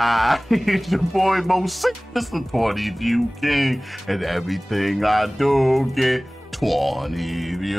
I, your boy most it's the 20 view king, and everything I do get 20 views.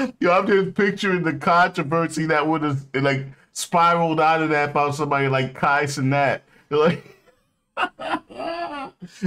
Yo, I'm just picturing the controversy that would have like spiraled out of that about somebody like Kai Cenat. Like,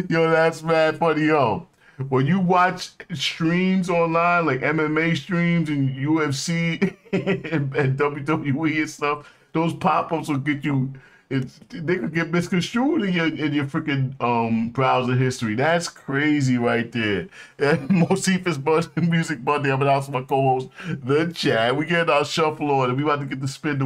yo, that's mad funny, yo. When you watch streams online, like MMA streams and UFC and, WWE and stuff, those pop-ups will get you it's they could get misconstrued in your in your freaking um browser history. That's crazy right there. And Moseefus Bud Music Monday. I'm announcing my co-host, the chat. We get our shuffle on and we about to get the spin the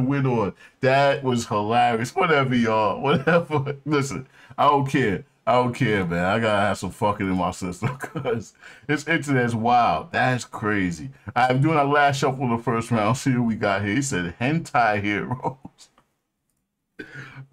win on. That was hilarious. Whatever, y'all. Whatever. Listen, I don't care. I don't care, man. I gotta have some fucking in my system because this internet's wild. That's crazy. I'm doing our last shuffle in the first round. See what we got here. He said hentai heroes.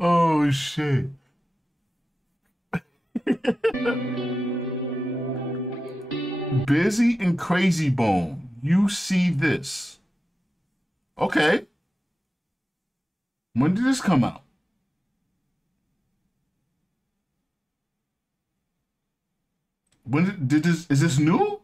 Oh shit. Bizzy and Krayzie Bone. You see this. Okay. When did this come out? When did, this is this new?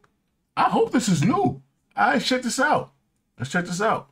I hope this is new. Right, check this out. Let's check this out.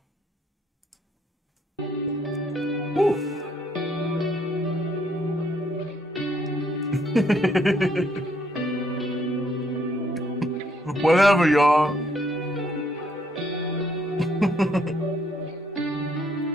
Whatever, y'all.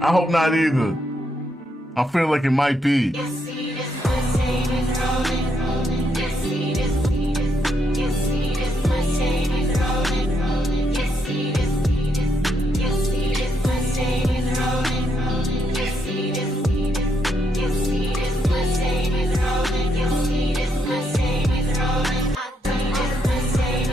I hope not either. I feel like it might be.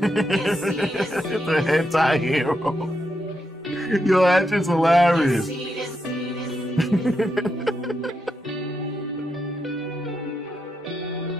The anti-hero. Yo, that's just hilarious.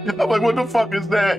I'm like, what the fuck is that?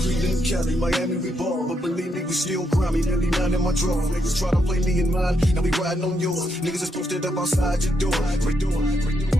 Cleveland, Cali, Miami, we ball, but believe me, we still grimy. Nearly nine in my drawer. Niggas try to play me in mine, now we riding on yours. Niggas is posted up outside your door. Red door, red door.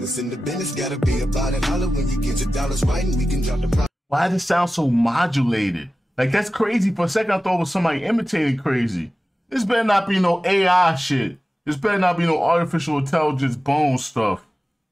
Business, gotta be about it. Holler when you get your dollars right, and we can drop the. Why does it sound so modulated? Like that's Krayzie. For a second, I thought it was somebody imitating crazy. This better not be no AI shit. This better not be no artificial intelligence bone stuff.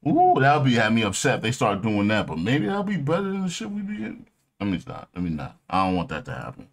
Ooh, that'll be have me upset if they start doing that. But maybe that'll be better than the shit we be in. I mean, it's not. I mean, not. I don't want that to happen.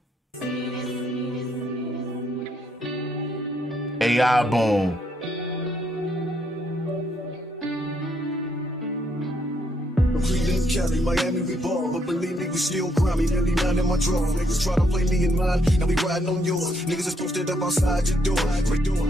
AI bone. Cali, Miami, we ball, but believe me, we still grimy. Nearly nine in my drawer. Niggas try to play me in mine, now we riding on yours. Niggas is posted up outside your door. Red door.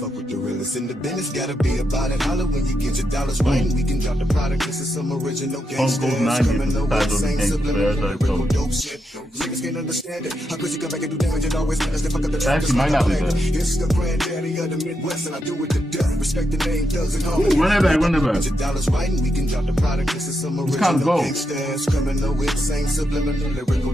Fuck with the realest in the business, gotta be about it. Holler when you get your dollars right, and we can drop the product. This is some original gangsters 90 coming over same subliminal I lyrical dope shit. Niggas can't understand it. How could you come back and do damage? It always matters. They fuck up the track. Actually, might not be bad. It's the granddaddy of the Midwest, and I do it to death. Respect the name, thugs and harmony. Ooh, run that back, run that back. Get your dollars right, and we can drop the product. This is some It's original gangsters coming over same subliminal lyrical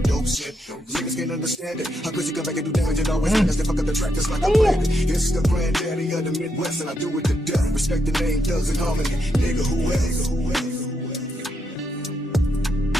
dope shit. Niggas can't understand it. How could you come back and do damage? It always matters. They fuck up the track just like I planned. It's the granddaddy of the Midwest, and I do it to death. Respect the name, thugs and harmony. Nigga, who else?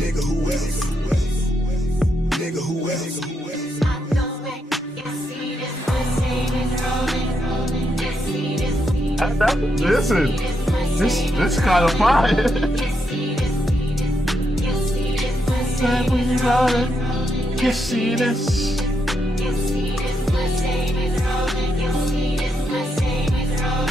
Nigga, who else? Nigga, who else? That, that, listen, this this kind of fire. You see this?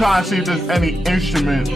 Trying to see if there's any instrument.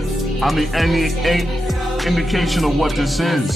I mean, any, any indication of what this is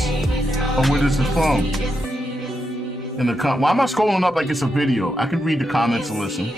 or where this is from. In the com why am I scrolling up like it's a video? I can read the comments and listen.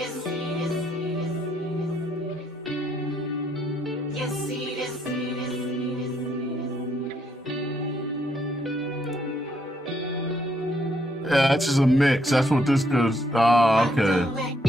Yeah, that's just a mix. That's what this goes. Ah, oh, okay.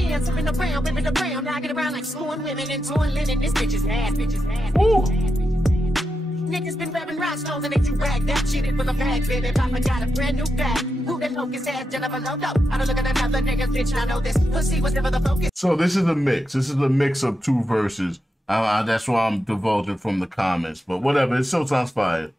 Niggas been wearing rhinestones and they do rag that shit in with a bag, baby. Papa got a brand new bag. Who the ass Jennifer Lodo? I don't look at another nigga, bitch. I know this pussy was never the focus. So this is a mix. This is a mix of two verses. Uh, that's why I'm divulging from the comments. But whatever, it still sounds fire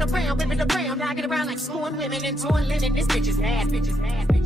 around, whipping around, knocking around like screwing women and torn linen. This bitch is mad, bitch is mad, bitch is bitch is.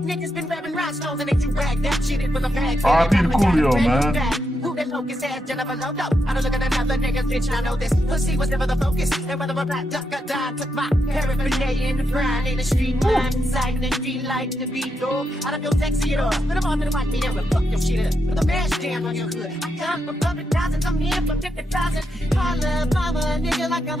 Niggas been wearing rhinestones and they do rag that shit with a bag. R.I.P. to Coolio, man. Who the locust ass Jennifer Lodo? I don't look at another nigga's bitch, and I know this. Pussy was never the focus. And whether I'm rap, duck, or die, took my paraphernalia in the grind in the street mind. Inside the street light the beat dog. I don't feel sexy at all. But I'm in the white media and fuck your shit up. With a mash jam on your hood. I come from public thousands, I'm here for 50,000. Holla, mama, nigga, like I'm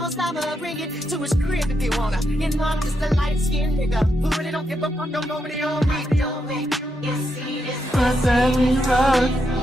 Osama. Bring it to his crib if you wanna. In love, just a light skinned nigga. Who really don't give a fuck, don't nobody on me. You see this? But then we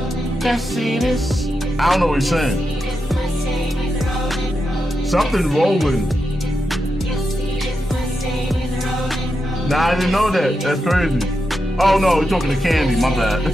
I don't know what he's saying. Something rolling. Nah, I didn't know that. That's crazy. Oh no, we're talking to Candy. My bad.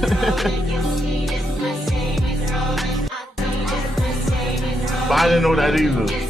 but I didn't know that either.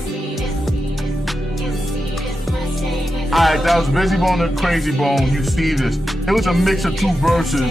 Alright, that was Bizzy Bone and Krayzie Bone. You see this. It was a mix of two verses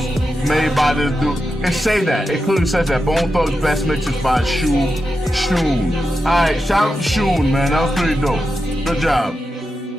made by this dude. It say that. It clearly says that Bone Thugs best mixes by Shu Shoon. Alright, shout out to Shoon, man. That was pretty dope. Good job.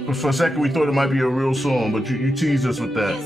But for a second we thought it might be a real song, but you, you teased us with that.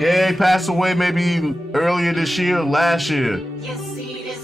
Yeah, he passed away maybe earlier this year, last year.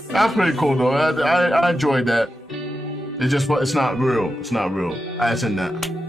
That's pretty cool though. I, I, I enjoyed that. It's just, it's not real. It's not real. I in that.